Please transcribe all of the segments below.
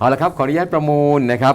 เอาละครับขออนุญาตประมูลนะครับ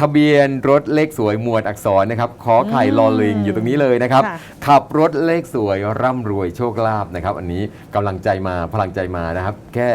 ทะเบียนรถเลขสวยหมวดอักษรนะครับขอไข่ลอลิงอยู่ตรงนี้เลยนะครับ ค่ะ ขับรถเลขสวยร่ำรวยโชคลาภนะครับ อันนี้กำลังใจมาพลังใจมานะครับ แค่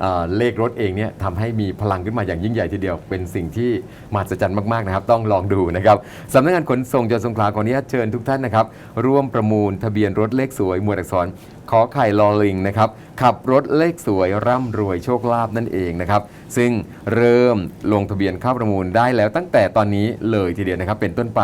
เอ่อเลขรถเองเนี่ยทำให้มีพลังขึ้นมาอย่างยิ่งใหญ่ทีเดียว เป็นสิ่งที่มหัศจรรย์มากๆนะครับ ต้องลองดูนะครับสำนักงานขนส่งจังหวัดสงขลาขออนุญาตเชิญทุกท่านนะครับ ร่วมประมูลทะเบียนรถเลขสวยหมวดอักษรขอไข่ลอลิงนะครับขับรถเลขสวยร่ำรวยโชคลาภนั่นเองนะครับซึ่งเริ่มลงทะเบียนเข้าประมูลได้แล้วตั้งแต่ตอนนี้เลยทีเดียวนะครับเป็นต้นไป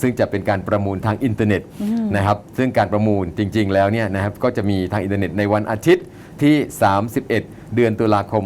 ซึ่งจะเป็นการประมูลทางอินเทอร์เน็ตนะครับซึ่งการประมูลจริง ๆ แล้วเนี่ยนะครับก็จะมีทางอินเทอร์เน็ตในวันอาทิตย์ที่ 31เดือนตุลาคม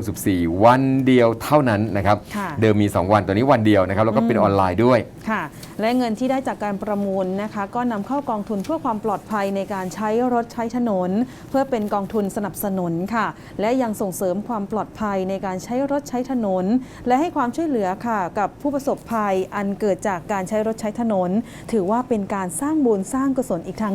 2564 วันเดียวเท่านั้นนะครับค่ะเดิมมี 2 วันตัวนี้วันเดียวนะครับ แล้วก็เป็นออนไลน์ด้วยค่ะ และเงินที่ได้จากการประมูลนะคะ ก็นำเข้ากองทุนเพื่อความปลอดภัยในการใช้รถใช้ถนน เพื่อเป็นกองทุนสนับสนุนค่ะ และยังส่งเสริมความปลอดภัยในการใช้รถใช้ถนน และให้ความช่วยเหลือค่ะ กับผู้ประสบภัยอันเกิดจากการใช้รถใช้ถนน ถือว่าเป็นการสร้างบุญสร้างกุศลอีกทาง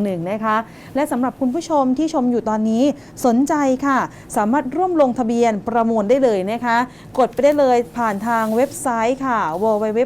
หนึ่งนะคะ และสำหรับคุณผู้ชมที่ชมอยู่ตอนนี้สนใจค่ะ สามารถร่วมลงทะเบียนประมูลได้เลยนะคะ กดไปได้เลยผ่านทางเว็บไซต์ค่ะ www.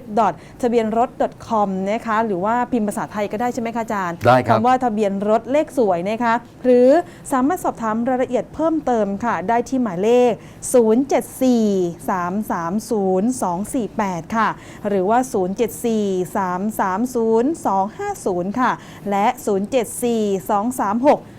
ทะเบียนรถ .com นะคะหรือว่าพิมพ์ภาษาไทยก็ได้ใช่ไหมคะอาจารย์ได้ครับ คำว่าทะเบียนรถเลขสวยนะคะหรือสามารถสอบถามรายละเอียดเพิ่มเติมค่ะ ได้ที่หมายเลข 074-330-248 ค่ะ หรือว่า 074-330-250 ค่ะ และ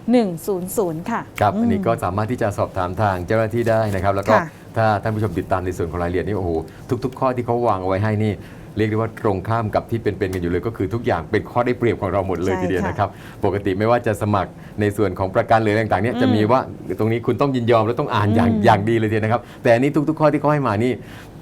074-236-100 ค่ะ ครับอืมอันนี้ก็สามารถที่จะสอบถามทางเจ้าหน้าที่ได้นะครับ แล้วก็ค่ะ ถ้าท่านผู้ชมติดตามในส่วนของรายละเอียดนี่โอ้โหทุก ๆ ข้อที่เขาวางเอาไว้ให้นี่ เรียกได้ว่าตรงข้ามกับที่เป็นๆกันอยู่เลย ก็คือทุกอย่างเป็นข้อได้เปรียบของเราหมดเลยใช่ทีเดียวค่ะนะครับ ปกติไม่ว่าจะสมัครในส่วนของประกันหรืออะไรต่างๆเนี่ยจะมีว่าตรงนี้คุณต้องยินยอมและต้องอ่านอย่างอืม อย่างดีเลยทีเดียวนะครับ แต่อันนี้ทุก ๆ ข้อที่เขาให้มานี่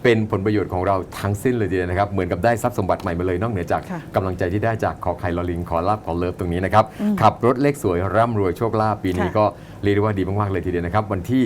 เป็นผลประโยชน์ของเราทั้งสิ้นเลยทีเดียวนะครับเหมือนกับได้ทรัพย์สมบัติใหม่มาเลยนอกเหนือจากค่ะ กำลังใจที่ได้จากขอไข่ลอลิงขอลาบขอเลิฟตรงนี้นะครับขับรถเลขสวยร่ำรวยโชคลาภปีนี้ค่ะ ก็เรียกได้ว่าดีมากๆเลยทีเดียวนะครับวันที่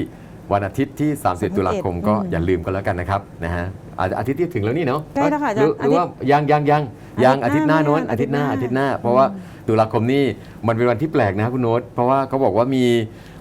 วันอาทิตย์ที่ 30 ตุลาคมก็อืมอย่าลืมกันแล้วกันนะครับนะฮะอาอาทิตย์ที่ถึงแล้วนี่เนาะใกล้แล้วค่ะหรืออาจารย์หรือว่ายังยังยังยังอาอาทิทิตตย์ย์หน้าโน้นหน้าอาทิตย์หน้าอาอาทิทิตตย์ย์หหน้าน้า เพราะว่าตุลาคมนี่มันเป็นวันที่แปลกนะคุณโน้ตเพราะว่าเขาบอกว่ามี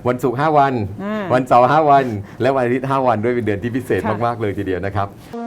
วันศุกร์5วันอ่าวันเสาร์5วัน และวันอาทิตย์5วันด้วยเป็นเดือนที่พิเศษค่ะมากๆเลยทีเดียวนะครับอื